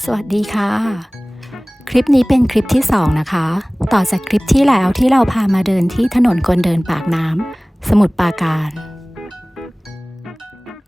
สวัสดีค่ะ คลิปนี้เป็นคลิปที่ 2 นะคะ ต่อจากคลิปที่แล้วที่เราพามาเดินที่ถนนคนเดินปากน้ำสมุทรปราการ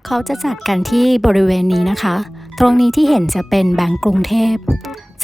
เขาจะจัดกันที่บริเวณนี้นะคะ ตรงนี้ที่เห็นจะเป็นแบงก์กรุงเทพ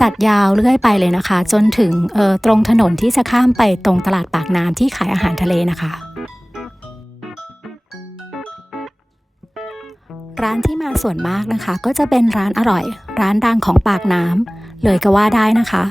จัดยาวเรื่อยไปเลยนะคะ จนถึงออตรงถนนที่จะข้ามไปตรงตลาดปากน้ำที่ขายอาหารทะเลนะคะ ร้านที่มาส่วนมากนะคะ ก็จะเป็นร้านอร่อย ร้านดังของปากน้ำเลยก็ว่าได้นะคะ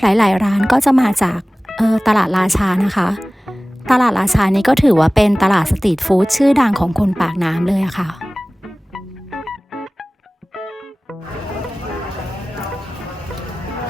หลายๆ ร้านก็จะมาจากออตลาดราชานะคะ ตลาดราชานี้ก็ถือว่าเป็นตลาดสตรีทฟู้ดชื่อดังของคนปากน้ำเลยะค่ะ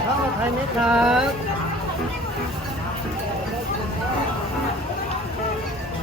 ข้าวไทยไหมครับ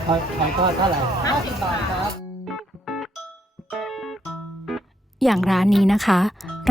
หอยหอยทอดเท่าไหร่ห้าสิบบาทครับ อย่างร้านนี้นะคะ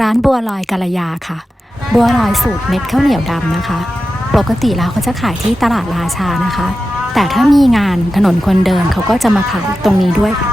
ร้านบัวลอยกาลยาค่ะ บัวลอยสูตรเม็ดข้าวเหนียวดำนะคะ ปกติแล้วเขาจะขายที่ตลาดราชานะคะ แต่ถ้ามีงานถนนคนเดินเขาก็จะมาขายตรงนี้ด้วยค่ะ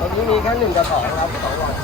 ตอนนี้มีแค่หนึ่งกับสองครับสองหลอด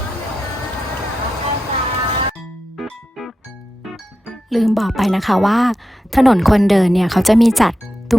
ลืมบอกไปนะคะว่า ถนนคนเดินเนี่ยเขาจะมีจัด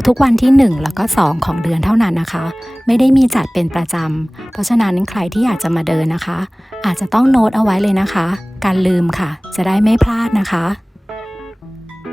ทุกๆวันที่ 1 แล้วก็ 2 ของเดือนเท่านั้นนะคะ ไม่ได้มีจัดเป็นประจำ เพราะฉะนั้นใครที่อยากจะมาเดินนะคะ อาจจะต้องโน้ตเอาไว้เลยนะคะ การลืมค่ะ จะได้ไม่พลาดนะคะ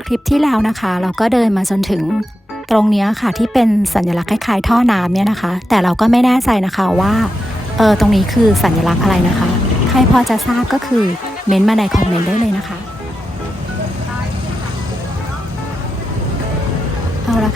คลิปที่แล้วนะคะ เราก็เดินมาจนถึงตรงนี้ค่ะที่เป็นสัญลักษณ์คล้ายๆ ท่อน้ำเนี่ยนะคะ แต่เราก็ไม่แน่ใจนะคะว่าเออตรงนี้คือสัญลักษณ์อะไรนะคะ ใครพอจะทราบก็คือเม้นต์มาในคอมเมนต์ได้เลยนะคะ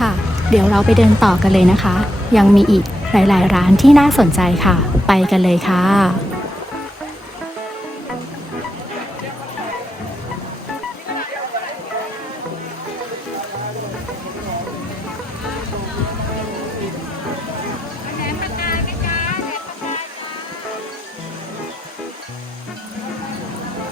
ค่ะ เดี๋ยวเราไปเดินต่อกันเลยนะคะ ยังมีอีกหลาย ๆ ร้านที่น่าสนใจค่ะ ไปกันเลยค่ะ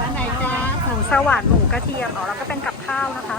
ร้านไหนจ๊ะหมูสวรรค์หมูกระเทียมอ๋อแล้วก็เป็นกับข้าวนะคะ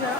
เยอะ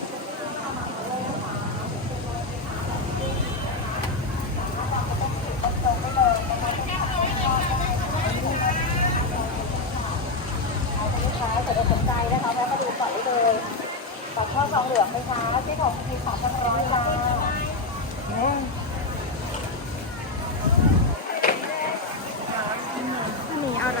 อันนี้อะไร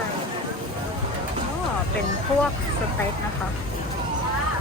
อ๋อ เป็นพวกสเต็กนะคะ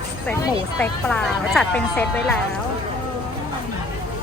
สเต็กหมูสเต็กปลาจัดเป็นเซตไว้แล้ว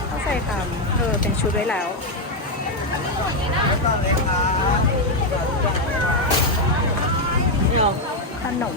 เข้าใจค่ะเออเป็นชุดไว้แล้วขนม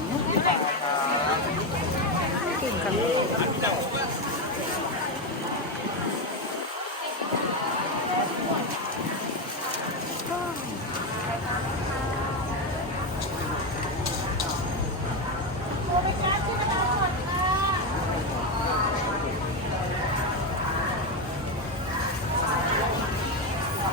กินกัน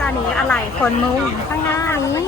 ร้านนี้อะไร คนมุงข้างหน้านี้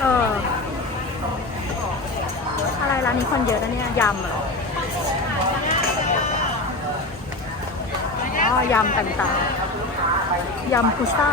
เออ อะไรร้านนี้คนเยอะนะเนี่ยยำเหรออ๋อยำต่างๆยำพุซ่า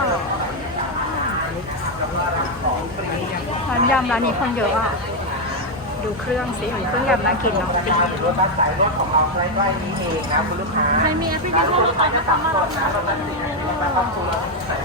ร้านยำร้านนี้คนเยอะอะดูเครื่องสิเครื่องยำน่ากินเนาะรถบัสสายรถของเราใกล้ๆนี้เองนะคุณลูกค้าใครมีแอปพลิเคชันต่างๆนะคะมาลองนะเ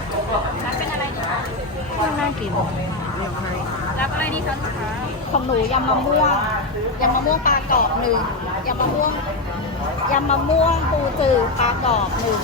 ครื่องน่ากินรับอะไรดีคะลูกค้าของหนูยำมะม่วงยำมะม่วงปลากรอบหนึ่งยำมะม่วงยำมะม่วงปูจืดปลากรอบหนึ่ง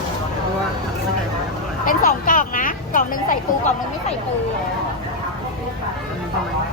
เป็นสองกล่องนะกล่องหนึ่งใส่ปูกล่องหนึ่งไม่ใส่ปู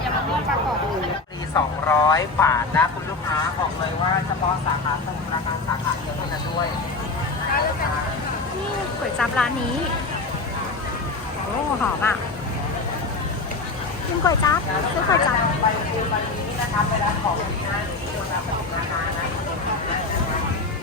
ยำมะม่วงปลากรอบหนึ่งมีสองร้อยบาทนะคุณลูกค้าบอกเลยว่าเฉพาะสาขาสมุทรปราการสาขาเดียวเท่านั้นด้วยนี่ก๋วยจั๊บร้านนี้โอ้หอมอะ กินก๋วยจั๊บซื้อก๋วยจั๊บ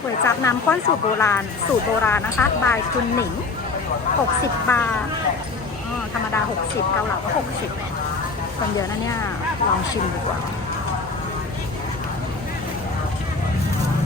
ก๋วยจั๊บน้ำข้นสูตรโบราณ สูตรโบราณนะคะ บายคุณหนิง 60 บาทธรรมดา 60 เกาเหลาก็ 60คนเยอะนะเนี่ย ลองชิมดีกว่า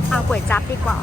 เอาก๋วยจั๊บดีกว่า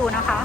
คิวนะคะ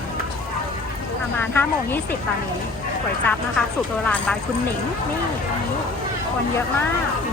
ประมาณ5โมง20 ตอนนี้ก๋วยจับนะคะ สูตรโบราณบายคุณหนิง นี่ตรงนี้คนเยอะมากม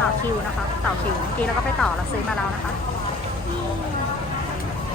ต่อคิวนะคะ ต่อคิวเมื่อกี้เราก็ไปต่อเราซื้อมาแล้วนะคะ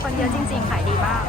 คนเยอะจริงๆ ขายดีมาก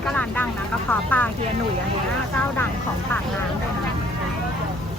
นี้ก็ร้านดังนะกระเพาะปลาเฮียหนุ่ยอันนี้เจ้าดังของปากน้ำเลยนะ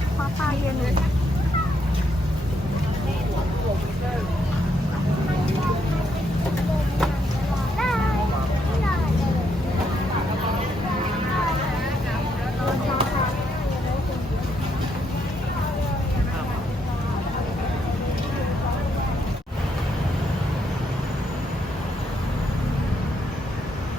กระเพาะปลาเฮียหนุ่ย